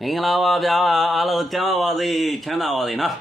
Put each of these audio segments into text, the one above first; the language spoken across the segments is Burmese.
မင်္ဂလာပါဗျာအားလုံးကျမ်းပါပါစေချမ်းသာပါစေနော်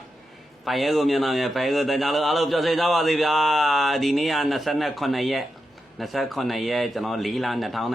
ပိုင်ရဲကိုမျက်နှာမြဲပိုင်ရဲကိုတန်ကြလို့အားလုံးပျော်ရွှင်ကြပါစေဗျာဒီနေ့က29ရက်29ရက်ကျွန်တော်၄လ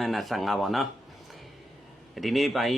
2025ပါနော်ဒီနေ့ပိုင်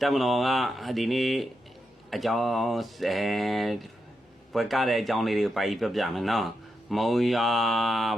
တက်မတော်ကဒီနေ့အကြောင်းအဲပွဲကားတဲ့အကြောင်းလေးတွေကိုပိုင်ပြောပြမယ်နော်မုံရွာ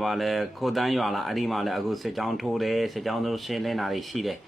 ဗာလဲခိုတန်းရွာလာအဲ့ဒီမှာလဲအခုစစ်ကြောင်းထိုးတယ်စစ်ကြောင်းထိုးရှင်းလင်းတာတွေရှိတယ်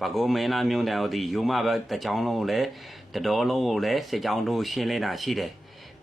ဘကုံမင်းသားမြို့နယ်ဟိုဒီယူမဘက်တကြောင်းလုံးကိုလည်းတတော်လုံးကိုလည်းစစ်ကြောင်းတို့ရှင်းလင်းတာရှိတယ်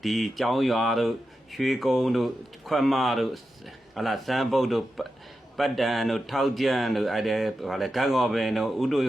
ဒီကြောင်းရွာတို့ရွှေကုန်းတို့ခွက်မတို့ဟလာစမ်းပုတ်တို့ပပတ်တန်တို့ထောက်ကျန်တို့အဲ့ဒါဟိုလေကန်းကောပင်တို့ဥတို့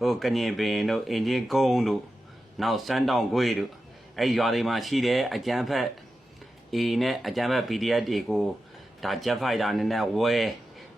ဟိုကညင်ပင်တို့အင်ဂျင်ကုန်းတို့နောက်စမ်းတောင်ခွေးတို့အဲ့ရွာတွေမှာရှိတဲ့အကျန်းဖက် A နဲ့အကြမ်းဖက် PDF တွေကိုဒါ Jet Fighter နဲ့နဲ့ဝဲ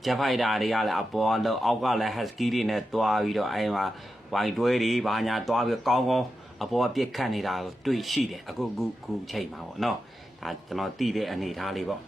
Jet Fighter တွေကလည်းအပေါ်တော့အောက်ကလည်း Husky တွေနဲ့တွားပြီးတော့အဲမှာဝိုင်တွဲတွေဘာညာတွားပြီးကောင်းကောင်းအပေါ်အပြစ်ခတ်နေတာကိုတွေ့ရှိတယ်အခုအခုအခုချိန်မှာပေါ့နော်ဒါကျွန်တော်သိတဲ့အနေအထားလေးပေါ့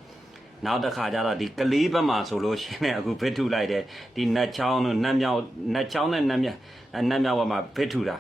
နောက်တစ်ခါကျတော့ဒီကလေးဘက်မှာဆိုလို့ရှိရင်အခုဗစ်ထုလိုက်တယ်ဒီနတ်ချောင်းတို့နတ်မြောက်နတ်ချောင်းနဲ့နတ်မြောက်အဲနတ်မြောက်ဘက်မှာဗစ်ထုတာ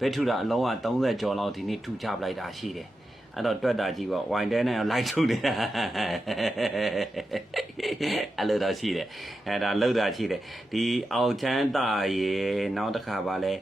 ဗစ်ထုတာအလုံးက30ကျော်လောက်ဒီနေ့ထုချပလိုက်တာရှိတယ် အဲ့တော့တွက်တာကြီးပေါ့ဝိုင်တဲနဲ့လိုက်ထုနေတာအဲ့လိုတော့ရှိတယ်အဲ့ဒါလောက်တာရှိတယ်ဒီအောင်ချမ်းတာရေနောက်တစ်ခါပါလဲ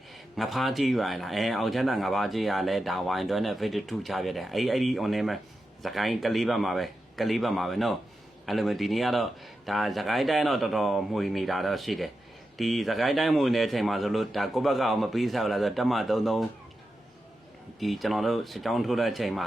ငဖားကြီးရိုင်လားအဲအောင်ချမ်းတာငဖားကြီးရလဲဒါဝိုင်တွဲနဲ့ဗစ်ထုချပြတယ်အဲ့အဲ့ဒီ on နဲ့စကိုင်းကလေးဘက်မှာပဲကလေးဘက်မှာပဲနော်အဲ့လိုမျိုးဒီနေ့ကတော့ဒါစကိုင်းတိုင်းတော့တော်တော်မှုန်နေတာတော့ရှိတယ်ဒီစကိုင်းတိုင်းမှုန်တဲ့အချိန်မှာဆိုလို့ဒါကိုဘက်ကအောင်မပေးဆောက်လာဆိုတက်မ33ဒီကျွန်တော်တို့စကြောင်းထိုးတဲ့အချိန်မှာ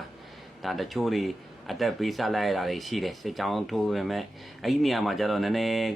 ဒါတချို့တွေအသက်ပေးဆက်လိုက်ရတာတွေရှိတယ်စကြောင်းထိုးပေမဲ့အဲ့ဒီနေရာမှာကျတော့နည်းနည်း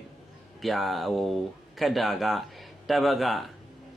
ပြဟိုခက်တာကတက်ဘက်က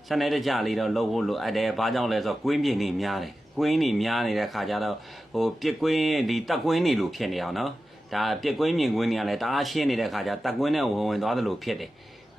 စနေတကြလေးတော့လှုပ်ဖို့လိုအပ်တယ်ဘာကြောင့်လဲဆိုတော့ကွင်းပြင်နေများတယ်ကွင်းနေများနေတဲ့ခါကျတော့ဟိုပြစ်ကွင်းဒီတက်ကွင်းနေလို့ဖြစ်နေအောင်နော်ဒါပြစ်ကွင်းမြင်ကွင်းနေရလဲတအားရှင်းနေတဲ့ခါကျတက်ကွင်းနဲ့ဝင်ဝင်သွားတယ်လို့ဖြစ်တယ်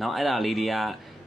နော်အဲ့ဒါလေးတွေက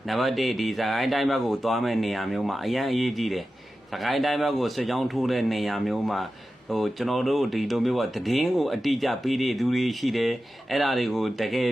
နံပါတ်1ဒီဇကိုင်းတိုင်းဘက်ကိုသွားမဲ့နေရာမျိုးမှာအရန်အရေးကြီးတယ်ဇကိုင်းတိုင်းဘက်ကိုစစ်ကြောင်းထိုးတဲ့နေရာမျိုးမှာ ဟိုကျွန်တော်တို့ဒီလိုမျိုးပေါ့တည်င်းကိုအတိအကျပေးတဲ့သူတွေရှိတယ်အဲ့ဒါတွေကိုတကယ်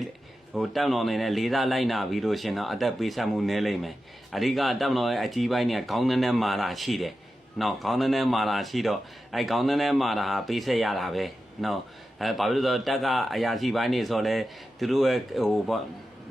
ဟိုတက်မတော်နေတဲ့လေးစားလိုက်နာပြီးလို့ရှင်တော့အသက်ပေးဆက်မှုနည်းလိမ့်မယ်အဓိကတက်မတော်ရဲ့အကြီးပိုင်းเนี่ยခေါင်းနဲ့နဲ့မာတာရှိတယ်နော်ခေါင်းနဲ့နဲ့မာတာရှိတော့အဲခေါင်းနဲ့နဲ့မာတာဟာပေးဆက်ရတာပဲနော်အဲဘာဖြစ်လို့လဲဆိုတော့တက်ကအရာရှိပိုင်းနေဆိုလဲသူတို့ရဲ့ဟိုပေါ့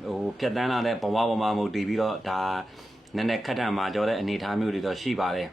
ဟိုဖြတ်တန်းလာတဲ့ဘဝပေါ်မှာမဟုတ်တည်ပြီးတော့ဒါနည်းနည်းခက်တံမှာကြောတဲ့အနေအထားမျိုးတွေတော့ရှိပါတယ်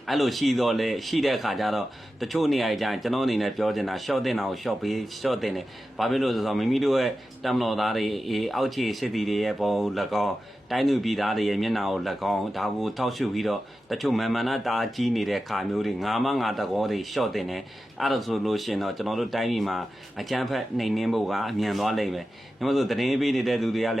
အဲ့လိုရှိတော့လေရှိတဲ့အခါကျတော့တချို့နေရာကြီးကျရင်ကျွန်တော်အနေနဲ့ပြောချင်တာ short တင်တာကို short ပေး short တင်တယ်ဘာဖြစ်လို့လဲဆိုတော့မိမိတို့ရဲ့တမ်မတော်သားတွေအေးအောက်ခြေစစ်တီတွေရဲ့ပုံ၎င်းတိုင်းသူပြည်သားတွေရဲ့မျက်နှာကို၎င်းဒါကိုထောက်ရှုပြီးတော့တချို့မာမနာတားကြီးနေတဲ့ခါမျိုးတွေငါမငါတကောတွေ short တင်တယ်အဲ့ဒါဆိုလို့ရှိရင်တော့ကျွန်တော်တို့တိုင်းပြည်မှာအချမ်းဖက်နှိမ်နှင်းဖို့ကအမြန်သွားလိမ့်မယ်။ဒါမှမဟုတ်သတင်းပေးနေတဲ့သူတွေကလ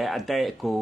ည်းအတက်ကို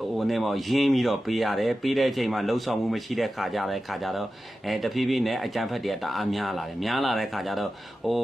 ဟိုနေမောရင်းပြီးတော့ပေးရတယ်ပေးတဲ့အချိန်မှာလှုပ်ဆောင်မှုမရှိတဲ့ခါကြတဲ့ခါကြတော့အဲတဖြည်းဖြည်းနဲ့အကြမ်းဖက်တွေကတအားများလာတယ်များလာတဲ့ခါကြတော့ဟို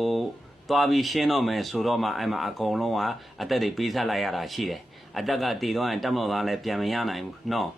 သွားပြီးရှင်းတော့မယ်ဆိုတော့မှအဲ့မှာအကုန်လုံးကအသက်တွေပေးဆက်လိုက်ရတာရှိတယ်အသက်ကတည်တော့ရင်တက်မလို့သားလည်းပြန်မရနိုင်ဘူးနော်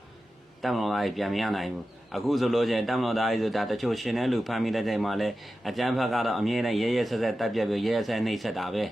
တက်မလို့သားကြီးပြန်မရနိုင်ဘူးအခုဆိုလို့ချင်းတက်မလို့သားကြီးဆိုတာတချို့ရှင်တဲ့လူဖမ်းမိတဲ့ချိန်မှာလည်းအကြမ်းဖက်ကတော့အမြဲတမ်းရဲရဲဆက်ဆက်တက်ပြက်ပြီးရဲရဲဆက်နှိပ်ဆက်တာပဲ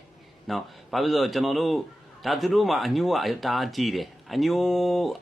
နော်ဘာဖြစ်လို့ကျွန်တော်တို့ ဒါသူတို့မှာအညိုးကတားကြီးတယ်အညိုး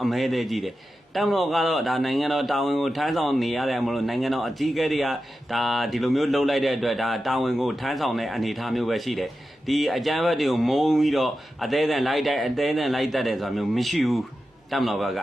အမဲသေးကြီးတယ်တမ်တော်ကတော့ဒါနိုင်ငံတော်တာဝန်ကိုထမ်းဆောင်နေရတယ်မလို့နိုင်ငံတော်အကြီးအကဲတွေကဒါဒီလိုမျိုးလှုပ်လိုက်တဲ့အတွက်ဒါတာဝန်ကိုထမ်းဆောင်တဲ့အနေအထားမျိုးပဲရှိတယ်ဒီအကြမ်းဖက်တွေကိုမုံပြီးတော့အသေးအံလိုက်တိုက်အသေးအံလိုက်တတ်တယ်ဆိုတာမျိုးမရှိဘူးတမ်တော်ဘက်က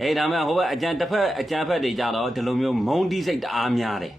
အဲဒါမှဟိုဘက်အကြမ်းတစ်ဖက်အကြမ်းဖက်တွေကြတော့ဒီလိုမျိုးမုံတိစိတ်တအားများတယ်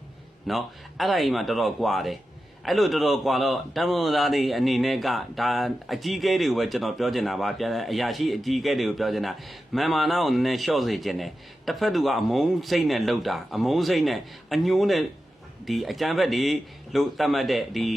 နော်အဲ့ဒါကြီးမှတော်တော်ကွာတယ် အဲ့လိုတော်တော်ကွာတော့တမန်သားတွေအနေနဲ့ကဒါအကြီးကဲတွေကိုပဲကျွန်တော်ပြောချင်တာပါပြန်အရာရှိအကြီးကဲတွေကိုပြောချင်တာမန်မာနာကိုနည်းနည်းလျှော့စေချင်တယ်တစ်ဖက်သူကအမုန်းစိတ်နဲ့လှုပ်တာအမုန်းစိတ်နဲ့အညိုးနဲ့ဒီအကြမ်းဖက်တွေလို့တတ်မှတ်တဲ့ဒီ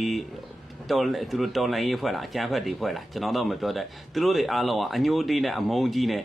တော်သူတို့တော်လိုင်းရေးဖွဲ့လားအကြမ်းဖက်တွေဖွဲ့လားကျွန်တော်တော့မပြောတတ်သူတို့တွေအားလုံးကအညိုးတေးနဲ့အမုန်းကြီးနဲ့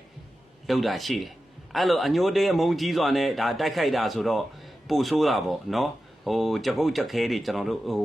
လှုပ်တာရှိတယ်အဲ့လိုအညိုးတေးအမုန်းကြီးစွာနဲ့ဒါတိုက်ခိုက်တာဆိုတော့ပို့ဆိုးတာပေါ့နော် ဟိုကြကုတ်ကြက်ခဲတွေကျွန်တော်တို့ဟို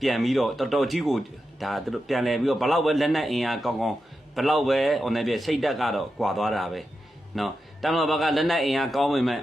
ပြန်ပြီးတော့တော်တော်ကြီးကိုဒါသူတို့ပြန်လဲပြီးတော့ဘလောက်ပဲလက်နက်အင်အားကောင်းကောင်းဘလောက်ပဲဟိုနေပြစိတ်တက်ကတော့ကွာသွားတာပဲနော်တမ်တော်ဘက်ကလက်နက်အင်အားကောင်းပေမဲ့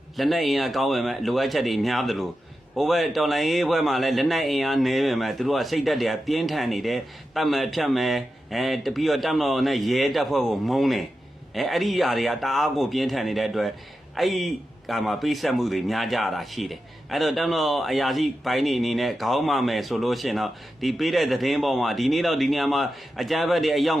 လက်နက်အင်အားကောင်းပေမဲ့လိုအပ်ချက်တွေများသလိုဟိုဘက်တော်လိုင်းရေးဘက်မှာလည်းလက်နက်အင်အားနည်းပေမဲ့သူတို့ကစိတ်တက်တွေကပြင်းထန်နေတယ်တတ်မဲ့ဖြတ်မဲ့အဲတပြီးတော့တမ်တော်နဲ့ရဲတက်ဖွဲ့ကိုမုန်းတယ်အဲအဲ့ဒီຢာတွေကတအားကိုပြင်းထန်နေတဲ့အတွက်အဲ့ဒီ ကမှာပေးဆက်မှုတွေများကြတာရှိတယ်အဲ့တော့တမ်းတော့အရာရှိဘိုင်းနေအနေနဲ့ခေါင်းမမယ်ဆိုလို့ရှိရင်တော့ဒီပေးတဲ့သတင်းပေါ်မှာဒီနေ့တော့ဒီနေရာမှာအကြမ်းဖက်တွေအယောက်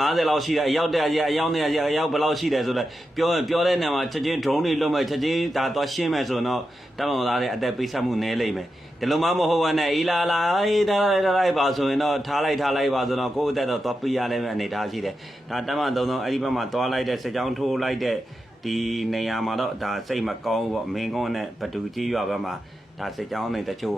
90လောက်ရှိတယ်အယောက်100ကြီးအယောက်200ကြီးအယောက်ဘယ်လောက်ရှိတယ်ဆိုတော့ပြောရင်ပြောတဲ့နေရာမှာချက်ချင်း drone တွေလွတ်မဲ့ချက်ချင်းဒါတော့ရှင်းမယ်ဆိုတော့တမ်းတော်သားတဲ့အသက်ပေးဆက်မှုနည်းလိမ့်မယ်ဒီလိုမှမဟုတ်ဘဲနဲ့အေးလာလာအေးထားလိုက်ထားလိုက်ပါဆိုရင်တော့ထားလိုက်ထားလိုက်ပါဆိုတော့ကိုယ့်အသက်တော့သွားပြရလိမ့်မယ်အနေထားရှိတယ်ဒါတမ်းမှသုံးသုံးအဲ့ဒီဘက်မှာသွားလိုက်တဲ့စကြောင်းထိုးလိုက်တဲ့ ဒီနေရာမှာတော့ဒါစိတ်မကောင်းဘူးပေါ့မင်းကုန်းနဲ့ဘဒူကြီးရွာဘက်မှာ ဒါစစ်ကြောင်းတွေတချို့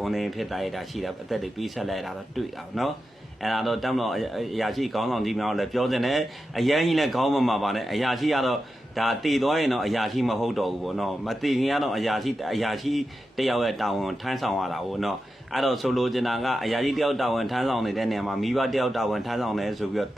အုံနေဖြစ်လာရတာရှိတာအသက်တွေပြီးဆက်လိုက်တာတော့တွေ့အောင်နော်အဲ့ဒါတော့တမ်းတော့အရာရှိခေါင်းဆောင်ကြီးများလည်းပြောစင်တယ်အရန်ကြီးလည်းခေါင်းမမှာပါနဲ့အရာရှိကတော့ဒါတည်သွားရင်တော့အရာရှိမဟုတ်တော့ဘူးပေါ့နော်မတည်ခင်ကတော့အရာရှိအရာရှိတယောက်ရဲ့တာဝန်ထမ်းဆောင်ရတာပေါ့နော်အဲ့တော့ဆိုလိုချင်တာကအရာရှိတယောက်တာဝန်ထမ်းဆောင်နေတဲ့နေရာမှာမိဘတယောက်တာဝန်ထမ်းဆောင်တယ်ဆိုပြီးတော့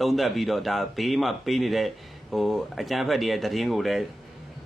သုံးသက်ပြီးတော့ဒါဘေးမှာပေးနေတဲ့ဟိုအကျန်းဖက်တွေရဲ့သတင်းကိုလည်း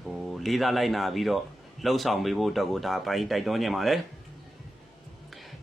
ဟိုလေးစားလိုက်နာပြီးတော့ လှုပ်ဆောင်ပေးဖို့အတွက်ကိုဒါပိုင်းတိုက်တွန်းနေပါလေ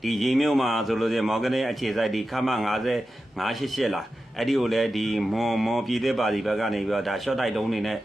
ဒီရေမြို့မှာဆိုလို့ချင်းမော်ဂနယ်အခြေစိုက်ဒီခမ90 588လားအဲ့ဒီကိုလည်းဒီမွန်မွန်ပြည်သက်ပါတီဘက်ကနေပြီးတော့ဒါ short တိုက်တုံးနေနဲ့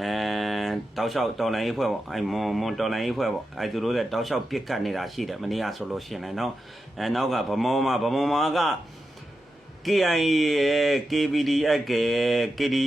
အဲတောက်လျှောက်တော်လိုင်းရေးဖွဲ့ပေါ့အဲမွန်မွန်တော်လိုင်းရေးဖွဲ့ပေါ့အဲသူတို့လည်းတောက်လျှောက်ပြစ်ကတ်နေတာရှိတယ်မနေ့ကဆိုလို့ရှိရင်လည်းเนาะအဲနောက်ကဗမောမှာဗမောမှာက KIA ရဲ့ KPDF က KD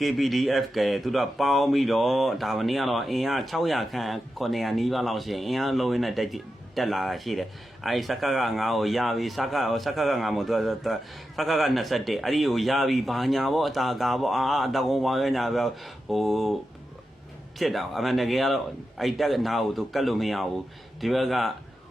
KPDF ကသူတို့ကပေါင်းပြီးတော့ဒါမနေ့ကတော့အင်အား600ခန့်900နီးပါးလောက်ရှိရင်အင်အားလုံးရင်းနဲ့တက်တက်လာတာရှိတယ်။အဲဒီစက္ကက9ကိုရပြီစက္ကစက္ကက9မို့သူကစက္ကက21အဲ့ဒီကိုရပြီဘာညာပေါ့အတာကာပေါ့အာအတကုံပါပဲညာပဲဟိုဖြစ်တာအမှန်တကယ်ကတော့အဲ့တက်နာကိုသူကတ်လို့မရဘူးဒီဘက်က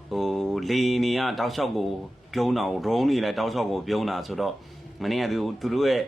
ဟိုလေနေကတောက်လျှောက်ကိုပြုံးတာကို drone တွေလည်းတောက်လျှောက်ကိုပြုံးတာဆိုတော့မနေ့ကသူသူတို့ရဲ့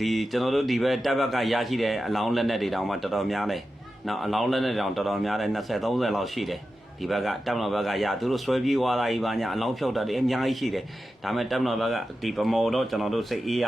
ဒီကျွန်တော်တို့ဒီဘက်တပ်ဘက်ကရရှိတဲ့အလောင်းလက်နက်တွေတောင်မှတော်တော်များတယ်။နောက်အလောင်းလက်နက်တွေတောင်တော်တော်များတယ်20 30လောက်ရှိတယ်။ဒီဘက်ကတပ်မတော်ဘက်ကရသူတို့ဆွဲပြေးသွားတာကြီးပါညာအလောင်းဖြုတ်တာတွေအများကြီးရှိတယ်။ဒါပေမဲ့တပ်မတော်ဘက်ကဒီပမော်တော့ကျွန်တော်တို့စိတ်အေးရ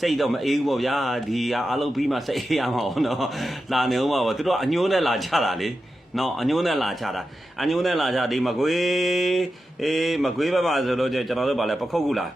စိတ်တော့မအေးဘူးပေါ့ဗျာ။ဒီအားလုံးပြီးမှစိတ်အေးရမှာပေါ့နော်။လာနေဦးမှာပေါ့သူတို့အညိုးနဲ့လာချတာလေ။ နော်အညိုးနဲ့လာချတာအညိုးနဲ့လာချဒီမကွေးအေးမကွေးဘက်မှာဆိုလို့ကျွန်တော်တို့ဗာလဲပခုတ်ကူလား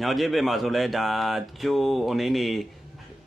ညောင်ကျစ်ပင်မှာဆိုလဲဒါကျိုးဟိုနေနေ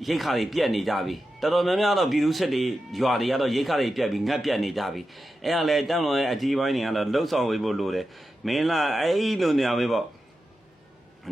ရိတ်ခါတွေပြက်နေကြပြီတော်တော်များများတော့ပြည်သူစစ်တွေရွာတွေကတော့ရိတ်ခါတွေပြက်ပြီးငတ်ပြက်နေကြပြီအဲ့ဒါလဲတမ်းလွန်ရဲ့အကြီးပိုင်းတွေကတော့လှုပ်ဆောင်ဝေးဖို့လိုတယ်မင်းလားအဲ့လိုနေရာပဲပေါ့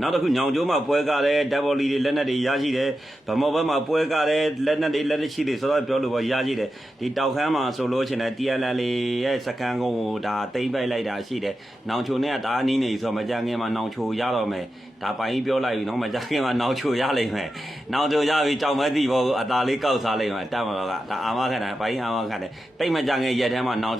နောက်တစ်ခုညောင်ကျိုးမှာပွဲကားတဲ့ဓာတ်ဘော်လီတွေလက်နက်တွေရရှိတယ်ဗမော်ဘက်မှာပွဲကားတဲ့လက်နက်တွေလက်နက်ရှိတွေဆိုတော့ပြောလို့ပေါ့ရရှိတယ်ဒီတောက်ခမ်းမှာဆိုလို့ရှိရင် TLL ရဲ့စကန်ကုန်းကိုဒါတိမ့်ပိုက်လိုက်တာရှိတယ်နောင်ချိုနဲ့ကဒါအနည်းနေဆိုတော့မကြခင်မှာနောင်ချိုရတော့မယ်ဒါပိုင်းကြီးပြောလိုက်ပြီနော်မကြခင်မှာနောင်ချိုရလိမ့်မယ်နောင်ချိုရပြီကြောင်မဲတိဘောအသာလေးကောက်စားလိမ့်မယ်တတ်မှာတော့ကဒါအာမခံတယ်ပိုင်းအာမခံတယ်တိတ်မကြခင်ရက်ထဲမှာနောင်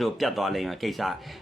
ချိုပြတ်သွားလိမ့်မယ်ကိစ္စ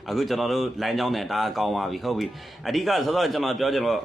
အခုကျွန်တော်တို့လမ်းကြောင်းနဲ့ဒါကောင်းပါပြီဟုတ်ပြီအဓိကဆိုတော့ကျွန်တော်ပြောချင်တော့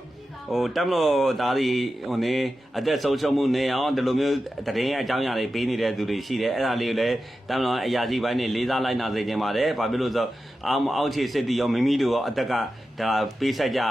ဟိုတက်မလို့ဒါတွေဟိုနေအသက်ဆုံးရှုံးမှုနေအောင်ဒီလိုမျိုးတရင်အကြောင်းအရာတွေပေးနေတဲ့သူတွေရှိတယ်အဲ့ဒါလေးကိုလည်းတက်မလို့အရာကြီးပိုင်းနဲ့လေးစားလိုက်နာစေခြင်းပါတယ်ဘာဖြစ်လို့ဆိုအောင်းအောက်ခြေစစ်တီရောမိမိတို့ရောအသက်ကဒါပေးဆက်ကြ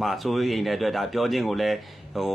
မှာဆိုရင်တဲ့အတွက်ဒါပြောခြင်းကိုလည်းဟို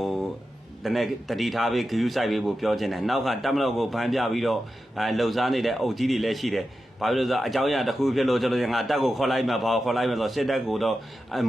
တနေ့တတိထားပြီးဂယူးဆိုင်ပေးဖို့ပြောခြင်းတယ်နောက်ကတက်မလို့ကိုဖမ်းပြပြီးတော့အဲလှုပ်ရှားနေတဲ့အုပ်ကြီးတွေလည်းရှိတယ်ဘာဖြစ်လို့ဆိုအကြောင်းအရာတစ်ခုဖြစ်လို့ကျွန်တော်ငါတက်ကိုခေါ်လိုက်မှာဘာခေါ်လိုက်မှာဆိုစစ်တက်ကိုတော့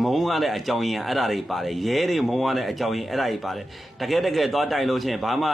မုံရတဲ့အကြောင်းရင်းအဲ့ဒါတွေပါတယ်ရဲတွေမုံရတဲ့အကြောင်းရင်းအဲ့ဒါတွေပါတယ်တကယ်တကယ်သွားတိုင်လို့ချင်းဘာမှ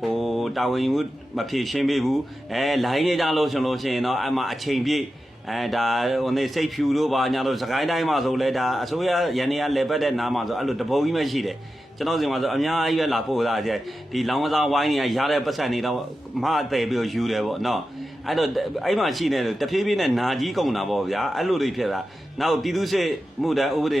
ဟိုတာဝန်ယူမဖြေရှင်းပေးဘူးအဲလိုင်းနေကြလို့ရှင်လို့ရှိရင်တော့အမှအချိန်ပြည့်အဲဒါဟိုနေစိတ်ဖြူလို့ပါညာလို့စကိုင်းတိုင်းမှာဆိုလဲဒါအစိုးရရန်နေရလေပတ်တဲ့နားမှာဆိုအဲ့လိုတပုံကြီးမှရှိတယ် ကျွန်တော်စီမှာဆိုအများကြီးပဲလာပို့တာကျဒီလောင်းကစားဝိုင်းနေရတဲ့ပတ်စံနေတော့မအသေးပြီးယူတယ်ပေါ့နော်အဲ့တော့အဲ့မှာရှိနေတယ်တဖြည်းဖြည်းနဲ့နာကြီးကုန်တာပေါ့ဗျာအဲ့လိုတွေဖြစ်တာနောက်ပြည်သူစစ်မှုတန်းဥပဒေ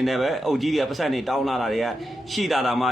နဲ့ပဲအုပ်ကြီးတွေကပတ်စံနေတောင်းလာတာတွေကရှိတာတာမှ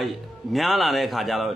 များလာတဲ့အခါကျတော့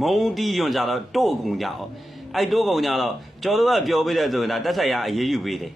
မုံတီးယွန်ကြတော့တို့ကုန်ကြအောင်အဲ့တို့ကုန်ကြတော့ကျော်တို့ကပြောပေးတဲ့ဆိုရင်ဒါတက်ဆိုင်ရအရေးယူပေးတယ်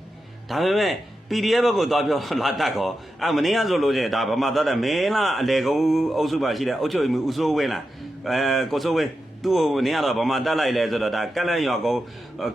ဒါပေမဲ့ PDF ဘက်ကိုသွားပြောလာတတ်ကောအဲမင်းကဆိုလို့ချင်းဒါဗမာသားတယ်မင်းလားအလေကုန်းအုပ်စုပါရှိတဲ့အုပ်ချုပ်ရေးမှုဦးစိုးဝင်းလားအဲကိုစိုးဝင်းသူ့ကိုနင်းကတော့ဗမာတက်လိုက်လဲဆိုတော့ဒါကက်လန့်ရွာကုန်း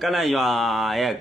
ကက်လန့်ရွာရဲ့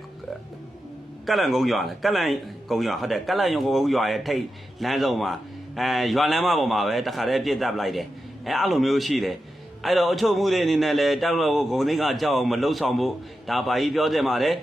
ကက်လန့်ကုန်းရွာလဲကက်လန့်ကုန်းရွာဟုတ်တယ်ကက်လန့်ရွာကုန်းရွာရဲ့ထိတ်လမ်းဆုံးမှာအဲရွာလမ်းမပေါ်မှာပဲတခါတည်းပြစ်တက်လိုက်တယ်အဲအဲ့လိုမျိုးရှိတယ်အဲ့တော့အချုပ်မှုတွေအနေနဲ့လည်းတောက်လို့ဂုံသိန်းကကြောက်အောင်မလှုပ်ဆောင်ဖို့ဒါပါကြီးပြောတယ်မှာတယ်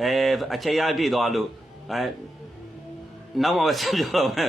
အဲအချိန်ရပြည့်သွားလို့ အဲနောက်မှဆက်ပြောတော့မယ်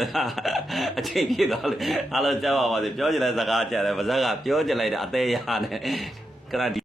အချိန်ပြည့်သွားလေအားလုံးကြောက်ပါပါစေပြောချင်တဲ့စကားကြတယ်ဗဇက်ကပြောချင်လိုက်တာအသေးရနဲ့ခဏဒီ